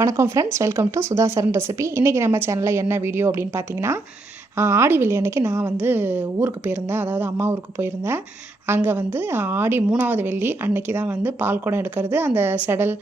வணக்கம் friends welcome to Sudhasaran recipe இன்றைக்கி நம்ம சேனலில் என்ன வீடியோ அப்படின்னு பார்த்தீங்கன்னா ஆடி வெள்ளி அன்றைக்கி நான் வந்து ஊருக்கு போயிருந்தேன். அதாவது அம்மா ஊருக்கு போயிருந்தேன். அங்கே வந்து ஆடி மூணாவது வெள்ளி அன்னைக்கு தான் வந்து பால் குடம் எடுக்கிறது. அந்த செடல்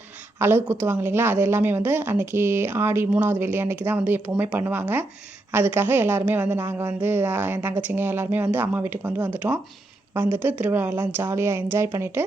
அழகு குத்துவாங்க இல்லைங்களா அது எல்லாமே வந்து அன்னைக்கு ஆடி மூணாவது வெள்ளி அன்னைக்கு தான் வந்து எப்போவுமே பண்ணுவாங்க. அதுக்காக எல்லாருமே வந்து நாங்கள் வந்து என் தங்கச்சிங்க எல்லாருமே வந்து அம்மா வீட்டுக்கு வந்து வந்துட்டோம். வந்துட்டு திருவிழாவெல்லாம் ஜாலியாக என்ஜாய் பண்ணிவிட்டு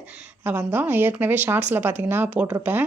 வந்தோம். ஏற்கனவே ஷார்ட்ஸில் பார்த்தீங்கன்னா போட்டிருப்பேன்.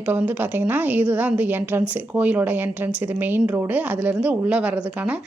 இப்போ வந்து பார்த்திங்கன்னா இதுதான் வந்து என்ட்ரன்ஸ் கோயிலோட என்ட்ரன்ஸ் இது மெயின் ரோடு அதுலேருந்து உள்ளே வர்றதுக்கான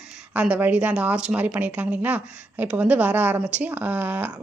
அந்த வழி தான் அந்த ஆர்ச் மாதிரி பண்ணியிருக்காங்க இல்லைங்களா? இப்போ வந்து வர ஆரம்பித்து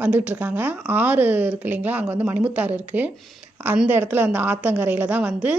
வந்துகிட்ருக்காங்க ஆறு இருக்குது இல்லைங்களா? அங்கே வந்து மணிமுத்தாறு இருக்குது அந்த இடத்துல அந்த ஆத்தங்கரையில் தான் வந்து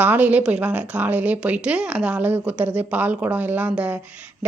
காலையிலே போயிடுவாங்க காலையிலே போயிட்டு அந்த அழகு குத்துறது பால் குடம் எல்லாம் அந்த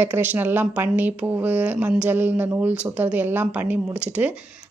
டெக்கரேஷன் எல்லாம் பண்ணி பூ மஞ்சள் இந்த நூல் சுற்றுறது எல்லாம் பண்ணி முடிச்சுட்டு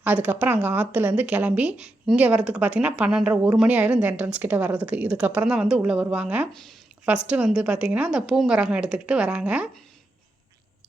அதுக்கப்புறம் அங்கே ஆற்றுலேருந்து கிளம்பி இங்கே வரதுக்கு பார்த்திங்கன்னா பன்னெண்டரை ஒரு மணி ஆயிரும் இந்த என்ட்ரன்ஸ் கிட்ட வர்றதுக்கு. இதுக்கப்புறம் தான் வந்து உள்ளே வருவாங்க. ஃபஸ்ட்டு வந்து பார்த்திங்கன்னா அந்த பூங்கரகம் எடுத்துக்கிட்டு வராங்க.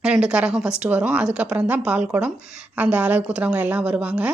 ரெண்டு கரகம் ஃபஸ்ட்டு வரும். அதுக்கப்புறம் தான் பால் குடம் அந்த அழகு குத்துறவங்க எல்லாம் வருவாங்க.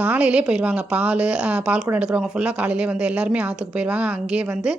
காலையிலே போயிடுவாங்க பால் பால் குடம் எடுக்கிறவங்க ஃபுல்லாக காலையிலே வந்து எல்லாருமே ஆற்றுக்கு போயிடுவாங்க அங்கேயே வந்து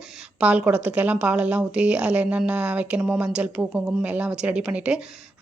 பால் குடத்துக்கெல்லாம் பாலெல்லாம் ஊற்றி அதில் என்னென்ன வைக்கணுமோ மஞ்சள் பூ குங்குமம் எல்லாம் வச்சு ரெடி பண்ணிவிட்டு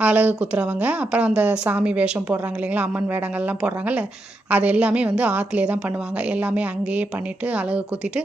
அழகு குத்துறவங்க. அப்புறம் அந்த சாமி வேஷம் போடுறாங்க இல்லைங்களா? அம்மன் வேடங்கள்லாம் போடுறாங்கல்ல? அது எல்லாமே வந்து ஆற்றுலேயே தான் பண்ணுவாங்க. எல்லாமே அங்கேயே பண்ணிவிட்டு அழகு குத்திட்டு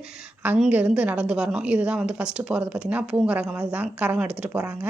அங்கேருந்து நடந்து வரணும். இதுதான் வந்து ஃபஸ்ட்டு போகிறது பார்த்திங்கன்னா பூங்கரகம். அதுதான் கரகம் எடுத்துகிட்டு போகிறாங்க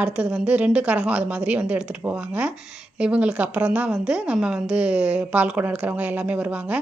அடுத்தது வந்து ரெண்டு கரகம் அது மாதிரி வந்து எடுத்துகிட்டு போவாங்க. இவங்களுக்கு அப்புறம் தான் வந்து நம்ம வந்து பால் குடம் எடுக்கிறவங்க எல்லாமே வருவாங்க.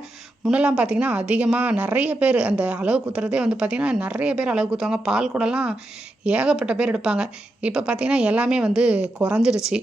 முன்னெல்லாம் பார்த்திங்கன்னா அதிகமாக நிறைய பேர் அந்த அளவு குத்துறதே வந்து பார்த்திங்கன்னா நிறைய பேர் அளவு குத்துவாங்க. பால் குடம்லாம் ஏகப்பட்ட பேர் எடுப்பாங்க. இப்போ பார்த்திங்கன்னா எல்லாமே வந்து குறைஞ்சிருச்சு.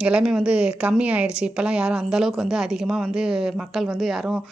எல்லாமே வந்து கம்மி ஆயிடுச்சு இப்போல்லாம் யாரும் அந்தளவுக்கு வந்து அதிகமாக வந்து மக்கள் வந்து யாரும்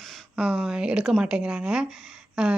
எடுக்க மாட்டேங்கிறாங்க.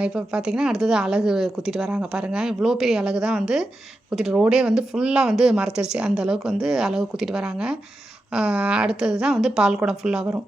இப்போ பார்த்திங்கன்னா அடுத்தது அழகு குத்திட்டு வராங்க பாருங்கள் இவ்வளோ பெரிய அழகு தான் வந்து குத்திட்டு ரோடே வந்து ஃபுல்லாக வந்து மறைச்சிருச்சு. அந்த அளவுக்கு வந்து அழகு குத்திட்டு வராங்க. அடுத்தது தான் வந்து பால் குடம் ஃபுல்லாக வரும்.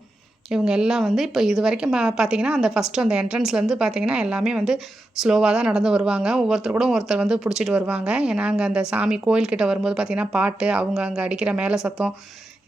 இவங்க எல்லாம் வந்து இப்போ இது வரைக்கும் பார்த்தீங்கன்னா அந்த ஃபஸ்ட்டு அந்த என்ட்ரன்ஸ்லேருந்து பார்த்தீங்கன்னா எல்லாமே வந்து ஸ்லோவாக தான் நடந்து வருவாங்க. ஒவ்வொருத்தர் கூட ஒருத்தர் வந்து பிடிச்சிட்டு வருவாங்க. ஏன்னா அங்கே அந்த சாமி கோயில்கிட்ட வரும்போது பார்த்திங்கன்னா பாட்டு அவங்க அங்கே அடிக்கிற மேலே சத்தம்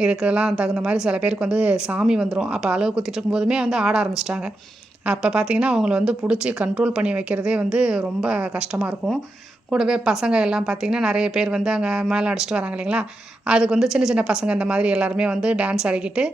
இதுக்கெல்லாம் தகுந்த மாதிரி சில பேருக்கு வந்து சாமி வந்துடும் அப்போ அளவு குத்திட்டு இருக்கும்போதுமே வந்து ஆட ஆரம்பிச்சிட்டாங்க. அப்போ பார்த்திங்கன்னா அவங்கள வந்து பிடிச்சி கண்ட்ரோல் பண்ணி வைக்கிறதே வந்து ரொம்ப கஷ்டமாக இருக்கும். கூடவே பசங்க எல்லாம் பார்த்திங்கன்னா நிறைய பேர் வந்து அங்கே மேலே அடிச்சுட்டு வராங்க இல்லைங்களா? அதுக்கு வந்து சின்ன சின்ன பசங்க இந்த மாதிரி எல்லாருமே வந்து டான்ஸ் ஆடிக்கிட்டு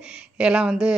எல்லாம் வந்து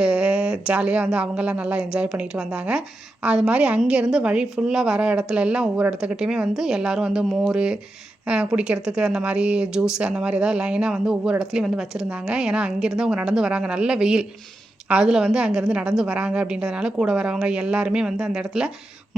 ஜாலியாக வந்து அவங்கெல்லாம் நல்லா என்ஜாய் பண்ணிக்கிட்டு வந்தாங்க. அது மாதிரி அங்கேருந்து வழி ஃபுல்லாக வர இடத்துல எல்லாம் ஒவ்வொரு இடத்துக்கிட்டையுமே வந்து எல்லோரும் வந்து மோர் குடிக்கிறதுக்கு அந்த மாதிரி ஜூஸ் அந்த மாதிரி ஏதாவது லைனாக வந்து ஒவ்வொரு இடத்துலையும் வந்து வச்சுருந்தாங்க. ஏன்னா அங்கேருந்து அவங்க நடந்து வராங்க. நல்ல வெயில். அதில் வந்து அங்கேருந்து நடந்து வராங்க அப்படின்றதுனால கூட வரவங்க எல்லாருமே வந்து அந்த இடத்துல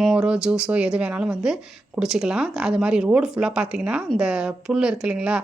மோரோ ஜூஸோ எது வேணாலும் வந்து குடிச்சிக்கலாம். அது மாதிரி ரோடு ஃபுல்லாக பார்த்தீங்கன்னா இந்த புல் இருக்கு இல்லைங்களா?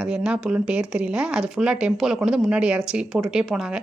அது என்ன புல்லுன்னு பேர் தெரியல. அது ஃபுல்லாக டெம்போவில் கொண்டு வந்து முன்னாடி இறச்சி போட்டுகிட்டே போனாங்க.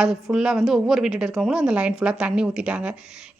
அது ஃபுல்லாக வந்து ஒவ்வொரு வீட்டுட்டு இருக்கவங்களும் அந்த லைன் ஃபுல்லாக தண்ணி ஊற்றிட்டாங்க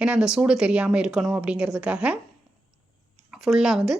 ஏன்னா அந்த சூடு தெரியாமல் இருக்கணும் அப்படிங்கிறதுக்காக ஃபுல்லாக வந்து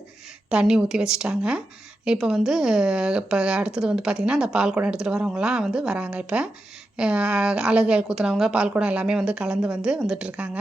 தண்ணி ஊற்றி வச்சுட்டாங்க. இப்போ வந்து இப்போ அடுத்தது வந்து பார்த்திங்கன்னா அந்த பால் குடம் எடுத்துகிட்டு வரவங்களாம் வந்து வராங்க இப்போ. அழகு குத்துனவங்க பால்குடம் எல்லாமே வந்து கலந்து வந்து வந்துட்டுருக்காங்க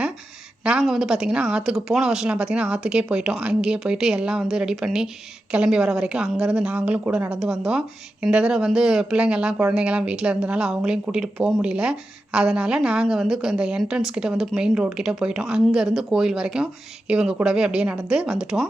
நாங்கள் வந்து பார்த்திங்கன்னா ஆற்றுக்கு போன வருஷம்லாம் பார்த்திங்கன்னா ஆற்றுக்கே போயிட்டோம். அங்கேயே போயிட்டு எல்லாம் வந்து ரெடி பண்ணி கிளம்பி வர வரைக்கும் அங்கேருந்து நாங்களும் கூட நடந்து வந்தோம். இந்த தடவை வந்து பிள்ளைங்கள்லாம் குழந்தைங்கள்லாம் வீட்டில் இருந்தனால அவங்களையும் கூட்டிகிட்டு போக முடியல. அதனால் நாங்கள் வந்து இந்த என்ட்ரன்ஸ் கிட்டே வந்து மெயின் ரோடு கிட்டே போயிட்டோம். அங்கேருந்து கோயில் வரைக்கும் இவங்க கூடவே அப்படியே நடந்து வந்துட்டோம்.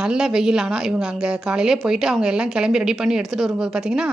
நல்ல வெயில். ஆனால் இவங்க அங்கே காலையிலே போயிட்டு அவங்க எல்லாம் கிளம்பி ரெடி பண்ணி எடுத்துகிட்டு வரும்போது பார்த்திங்கன்னா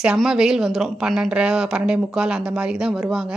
செம்ம வெயில் வந்துடும் பன்னெண்டரை பன்னெண்டே முக்கால் அந்த மாதிரி தான் வருவாங்க.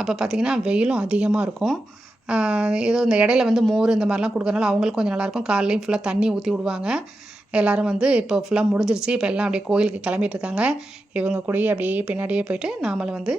அப்போ பார்த்திங்கன்னா வெயிலும் அதிகமாக இருக்கும். ஏதோ இந்த இடையில வந்து மோர் இந்த மாதிரிலாம் கொடுக்குறனால அவங்களுக்கும் கொஞ்சம் நல்லாயிருக்கும் காலையிலையும் ஃபுல்லாக தண்ணி ஊற்றி விடுவாங்க. எல்லோரும் வந்து இப்போ ஃபுல்லாக முடிஞ்சிருச்சு. இப்போ எல்லாம் அப்படியே கோயிலுக்கு கிளம்பிட்டு இருக்காங்க. இவங்க கூடயே அப்படியே பின்னாடியே போயிட்டு நாமளும் வந்து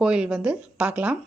கோயில் வந்து பார்க்கலாம்.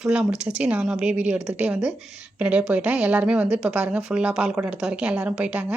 ஃபுல்லாக முடிச்சாச்சு. நானும் அப்படியே வீடியோ எடுத்துக்கிட்டே வந்து பின்னாடியே போயிட்டேன். எல்லாருமே வந்து இப்போ பாருங்கள் ஃபுல்லாக பால் கூட எடுத்த வரைக்கும் எல்லோரும் போயிட்டாங்க.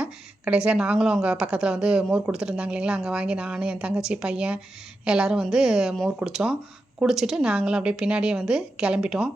கடைசியாக நாங்களும் அங்கே பக்கத்தில் வந்து மோர் கொடுத்துட்டு இருந்தாங்க இல்லைங்களா? அங்கே வாங்கி நான் என் தங்கச்சி பையன் எல்லோரும் வந்து மோர் குடித்தோம் குடிச்சிட்டு நாங்களும் அப்படியே பின்னாடியே வந்து கிளம்பிட்டோம்.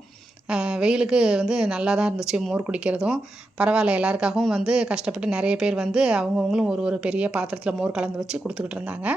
வெயிலுக்கு வந்து நல்லா தான் இருந்துச்சு மோர் குடிக்கிறதும். பரவாயில்ல எல்லாருக்காகவும் வந்து கஷ்டப்பட்டு நிறைய பேர் வந்து அவங்கவுங்களும் ஒரு ஒரு பெரிய பாத்திரத்தில் மோர் கலந்து வச்சு கொடுத்துக்கிட்டு இருந்தாங்க.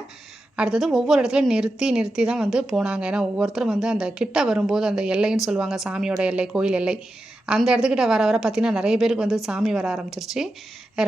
அடுத்தது ஒவ்வொரு இடத்துலையும் நிறுத்தி நிறுத்தி தான் வந்து போனாங்க. ஏன்னா ஒவ்வொருத்தரும் வந்து அந்த கிட்ட வரும்போது அந்த எல்லைன்னு சொல்லுவாங்க சாமியோட எல்லை கோயில் எல்லை. அந்த இடத்துக்கிட்ட வர வர பார்த்திங்கன்னா நிறைய பேருக்கு வந்து சாமி வர ஆரம்பிச்சிருச்சு.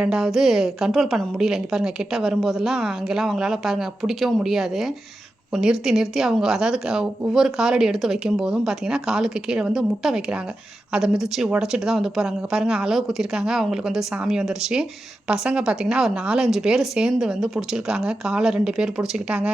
ரெண்டாவது கண்ட்ரோல் பண்ண முடியல. இங்கே பாருங்கள் கிட்ட வரும்போதெல்லாம் அங்கெல்லாம் அவங்களால பாருங்கள் பிடிக்கவும் முடியாது. நிறுத்தி நிறுத்தி அவங்க அதாவது ஒவ்வொரு காலடி எடுத்து வைக்கும்போதும் பார்த்திங்கன்னா காலுக்கு கீழே வந்து முட்டை வைக்கிறாங்க. அதை மிதித்து உடச்சிட்டு தான் வந்து போகிறாங்க பாருங்கள் அளவு குத்திருக்காங்க. அவங்களுக்கு வந்து சாமி வந்துருச்சு. பசங்க பார்த்திங்கன்னா ஒரு நாலஞ்சு பேர் சேர்ந்து வந்து பிடிச்சிருக்காங்க. காலை ரெண்டு பேர் பிடிச்சிக்கிட்டாங்க.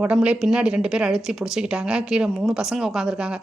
உடம்புலே பின்னாடி ரெண்டு பேர் அழுத்தி பிடிச்சிக்கிட்டாங்க. கீழே மூணு பசங்க உட்காந்துருக்காங்க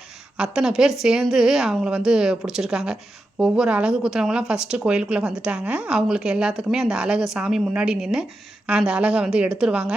அத்தனை பேர் சேர்ந்து அவங்கள வந்து பிடிச்சிருக்காங்க. ஒவ்வொரு அழகு குத்துறவங்களாம் ஃபஸ்ட்டு கோயிலுக்குள்ளே வந்துட்டாங்க. அவங்களுக்கு எல்லாத்துக்குமே அந்த அழகை சாமி முன்னாடி நின்று அந்த அழகை வந்து எடுத்துருவாங்க.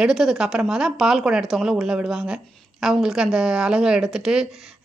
எடுத்ததுக்கு அப்புறமா தான் பால் குடம் எடுத்தவங்கள உள்ளே விடுவாங்க. அவங்களுக்கு அந்த அழகை எடுத்துட்டு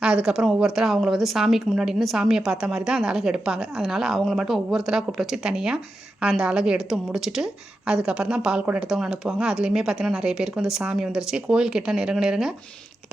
அதுக்கப்புறம் ஒவ்வொருத்தராக அவங்கள வந்து சாமிக்கு முன்னாடி நின்று சாமியை பார்த்த மாதிரி தான் அந்த அழகு எடுப்பாங்க. அதனால் அவங்கள மட்டும் ஒவ்வொருத்தராக கூப்பிட்டு வச்சு தனியாக அந்த அழகு எடுத்து முடிச்சுட்டு அதுக்கப்புறம் தான் பால் குடம் எடுத்தவங்க அனுப்புவாங்க. அதுலேயுமே பார்த்தீங்கன்னா நிறைய பேருக்கு வந்து சாமி வந்துருச்சு. கோயில்கிட்ட நெருங்க நெருங்க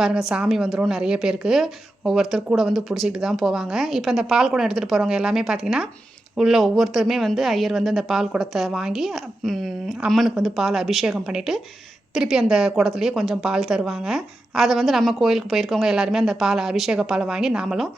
பாருங்கள் சாமி வந்துடும் நிறைய பேருக்கு. ஒவ்வொருத்தர் கூட வந்து பிடிச்சிக்கிட்டு தான் போவாங்க. இப்போ அந்த பால் குடம் எடுத்துகிட்டு போகிறவங்க எல்லாமே பார்த்திங்கன்னா உள்ள ஒவ்வொருத்தருமே வந்து ஐயர் வந்து அந்த பால் குடத்தை வாங்கி அம்மனுக்கு வந்து பால் அபிஷேகம் பண்ணிவிட்டு திருப்பி அந்த குடத்துலேயே கொஞ்சம் பால் தருவாங்க. அதை வந்து நம்ம கோயிலுக்கு போயிருக்கவங்க எல்லாருமே அந்த பாலை அபிஷேக பாலை வாங்கி நாமளும்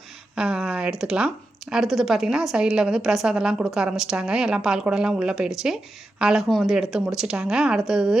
எடுத்துக்கலாம். அடுத்தது பார்த்திங்கன்னா சைடில் வந்து பிரசாதம்லாம் கொடுக்க ஆரம்பிச்சிட்டாங்க. எல்லாம் பால் குடம்லாம் உள்ளே போயிடுச்சு. அழகும் வந்து எடுத்து முடிச்சிட்டாங்க. அடுத்தது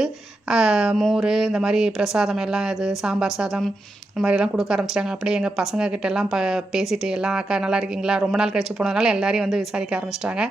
மோர் இந்த மாதிரி பிரசாதம் எல்லாம் இது சாம்பார் சாதம் இந்த மாதிரிலாம் கொடுக்க ஆரம்பிச்சிட்டாங்க. அப்படியே எங்கள் பசங்கக்கிட்ட எல்லாம் ப பேசிட்டு எல்லாம் அக்கா நல்லா இருக்கீங்களா? ரொம்ப நாள் கழிச்சு போனதுனால எல்லாரையும் வந்து விசாரிக்க ஆரம்பிச்சிட்டாங்க.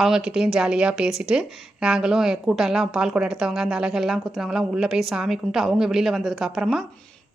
அவங்கக்கிட்டேயும் ஜாலியாக பேசிட்டு நாங்களும் கூட்டம்லாம் பால் குடம் எடுத்தவங்க அந்த அழகெல்லாம் குத்துனவங்களாம் உள்ளே போய் சாமி கும்பிட்டு அவங்க வெளியில் வந்ததுக்கப்புறமா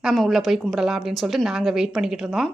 நம்ம உள்ளே போய் கும்பிடலாம் அப்படின்னு சொல்லிட்டு நாங்கள் வெயிட் பண்ணிக்கிட்டு இருந்தோம்.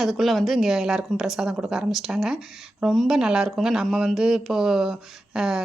அதுக்குள்ளே வந்து இங்கே எல்லாருக்கும் பிரசாதம் கொடுக்க ஆரம்பிச்சிட்டாங்க. ரொம்ப நல்லாயிருக்குங்க நம்ம வந்து இப்போது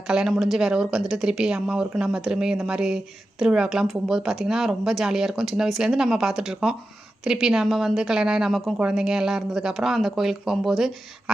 கல்யாணம் முடிஞ்சு வேறு ஊருக்கு வந்துட்டு திருப்பி அம்மா ஊருக்கு நம்ம திரும்பி இந்த மாதிரி திருவிழாக்கெலாம் போகும்போது பார்த்திங்கன்னா ரொம்ப ஜாலியாக இருக்கும். சின்ன வயசுலேருந்து நம்ம பார்த்துட்ருக்கோம் திருப்பி நம்ம வந்து கல்யாணம் ஆகி நமக்கும் குழந்தைங்க எல்லாம் இருந்ததுக்கப்புறம் அந்த கோயிலுக்கு போகும்போது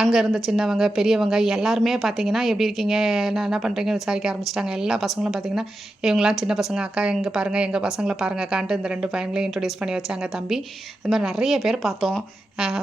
அங்கே இருந்த சின்னவங்க பெரியவங்க எல்லாருமே பார்த்தீங்கன்னா எப்படி இருக்கீங்க? என்ன என்ன பண்ணுறீங்கன்னு விசாரிக்க ஆரம்பிச்சிட்டாங்க. எல்லா பசங்களும் பார்த்திங்கன்னா இவங்களாம் சின்ன பசங்க அக்கா எங்கே பாருங்கள் எங்கள் பசங்களை பாருங்கள் அக்கான்ட்டு இந்த ரெண்டு பையங்களையும் இன்ட்ரடியூஸ் பண்ணி வச்சாங்க தம்பி. அது மாதிரி நிறைய பேர் பார்த்தோம்.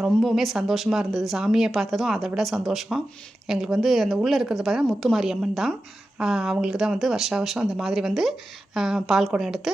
ரொம்பவுமே சந்தோஷமாக இருந்தது. சாமியை பார்த்ததும் அதை விட சந்தோஷம். எங்களுக்கு வந்து அந்த உள்ளே இருக்கிறது பார்த்திங்கன்னா முத்துமாரியம்மன் தான். அவங்களுக்கு தான் வந்து வருஷா வருஷம் அந்த மாதிரி வந்து பால் குடம் எடுத்து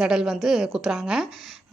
செடல் வந்து குத்துறாங்க.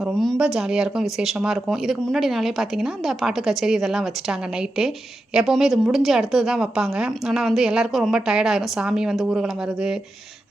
ரொம்ப ஜாலியாக இருக்கும் விசேஷமாக இருக்கும். இதுக்கு முன்னாடி நாளே பார்த்தீங்கன்னா இந்த பாட்டு கச்சேரி இதெல்லாம் வச்சுட்டாங்க நைட்டே. எப்போவுமே இது முடிஞ்ச அடுத்தது தான் வைப்பாங்க. ஆனால் வந்து எல்லாருக்கும் ரொம்ப டயர்டாயிரும் சாமி வந்து ஊர்வலம் வருது.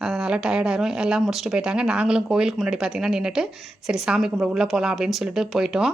அதனால் டயர்டாயிரும் எல்லாம் முடிச்சுட்டு போயிட்டாங்க. நாங்களும் கோயிலுக்கு முன்னாடி பார்த்திங்கன்னா நின்றுட்டு சரி சாமி கும்பிட உள்ளே போகலாம் அப்படின்னு சொல்லிட்டு போயிட்டோம்.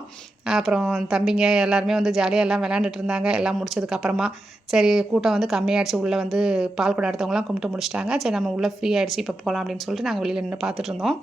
அப்புறம் தம்பிங்க எல்லாருமே வந்து ஜாலியாக எல்லாம் விளையாண்டுட்டு இருந்தாங்க. எல்லாம் முடிச்சதுக்கப்புறமா சரி கூட்டம் வந்து கம்மியாகிடுச்சு உள்ளே வந்து பால் கூட எடுத்தவங்களாம் கும்பிட்டு முடிச்சிட்டாங்க. சரி நம்ம உள்ளே ஃப்ரீ ஆகிடுச்சு இப்போ போகலாம் அப்படின்னு சொல்லிட்டு நாங்கள் வெளியில் நின்று பார்த்துட்டு இருந்தோம்.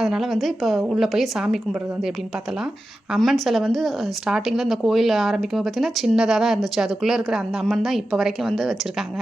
அதனால் வந்து இப்போ உள்ளே போய் சாமி கும்பிட்றது வந்து எப்படின்னு பார்த்தலாம் அம்மன் சிலை வந்து ஸ்டார்டிங்கில் இந்த கோயில் ஆரம்பிக்கும்போது பார்த்திங்கன்னா சின்னதாக தான் இருந்துச்சு. அதுக்குள்ளே இருக்கிற அந்த அம்மன் தான் இப்போ வரைக்கும் வந்து வச்சுருக்காங்க.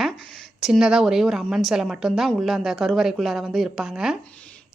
சின்னதாக ஒரே ஒரு அம்மன் சிலை மட்டும்தான் உள்ளே அந்த கருவறைக்குள்ளார வந்து இருப்பாங்க.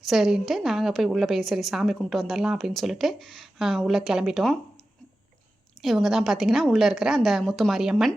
சரின்ட்டு நாங்கள் போய் உள்ளே போய் சரி சாமி கும்பிட்டு வந்துடலாம் அப்படின்னு சொல்லிட்டு உள்ளே கிளம்பிட்டோம். இவங்க தான் பார்த்திங்கன்னா உள்ளே இருக்கிற அந்த முத்துமாரியம்மன்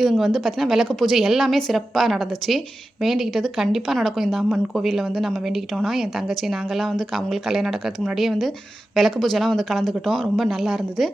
இவங்க வந்து பார்த்திங்கன்னா விளக்கு பூஜை எல்லாமே சிறப்பாக நடந்துச்சு. வேண்டிக்கிட்டது கண்டிப்பாக நடக்கும். இந்த அம்மன் கோவிலில் வந்து நம்ம வேண்டிக்கிட்டோன்னா என் தங்கச்சி நாங்கள்லாம் வந்து அவங்களுக்கு கல்யாணம் நடக்கிறதுக்கு முன்னாடியே வந்து விளக்கு பூஜைலாம் வந்து கலந்துக்கிட்டோம். ரொம்ப நல்லா இருந்தது.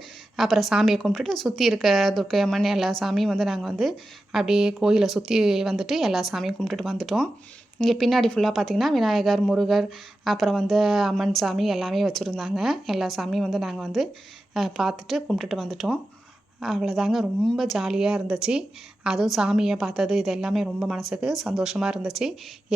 அப்புறம் சாமியை கும்பிட்டுட்டு சுற்றி இருக்க துர்க்கை அம்மன் எல்லா சாமியும் வந்து நாங்கள் வந்து அப்படியே கோயிலை சுற்றி வந்துட்டு எல்லா சாமியும் கும்பிட்டுட்டு வந்துட்டோம். இங்கே பின்னாடி ஃபுல்லாக பார்த்திங்கன்னா விநாயகர் முருகர் அப்புறம் வந்து அம்மன் சாமி எல்லாமே வச்சுருந்தாங்க. எல்லா சாமியும் வந்து நாங்கள் வந்து பார்த்துட்டு கும்பிட்டுட்டு வந்துட்டோம். அவ்வளோதாங்க ரொம்ப ஜாலியாக இருந்துச்சு. அதுவும் சாமியை பார்த்தது இது எல்லாமே ரொம்ப மனசுக்கு சந்தோஷமாக இருந்துச்சு.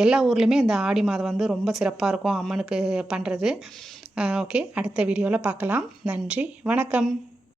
எல்லா ஊர்லேயுமே இந்த ஆடி மாதம் வந்து ரொம்ப சிறப்பாக இருக்கும் அம்மனுக்கு பண்ணுறது ஓகே. அடுத்த வீடியோவில் பார்க்கலாம். நன்றி. வணக்கம்.